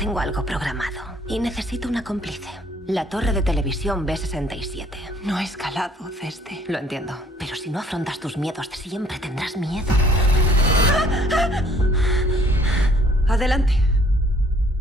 Tengo algo programado y necesito una cómplice. La torre de televisión B67. No he escalado desde... Lo entiendo. Pero si no afrontas tus miedos, siempre tendrás miedo. Adelante.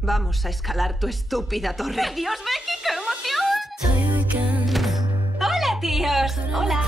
Vamos a escalar tu estúpida torre. ¡Dios, Becky, qué emoción! ¡Hola, tíos! ¡Hola!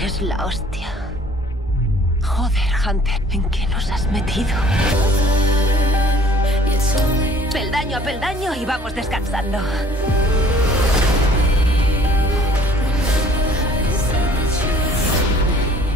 Es la hostia. Joder, Hunter, ¿en qué nos has metido? Peldaño a peldaño y vamos descansando.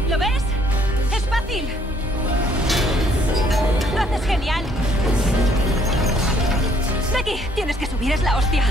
¿Lo ves? Es fácil. Lo haces genial. Becky, tienes que subir, es la hostia.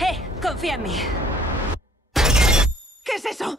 Eh, confía en mí. ¿Qué es eso?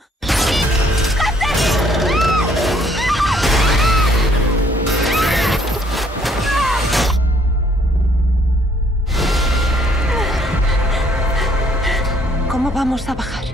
¿Cómo vamos a bajar?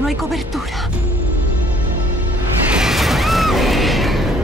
No hay cobertura.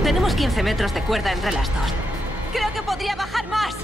Tenemos 15 metros de cuerda entre las dos. Creo que podría bajar más.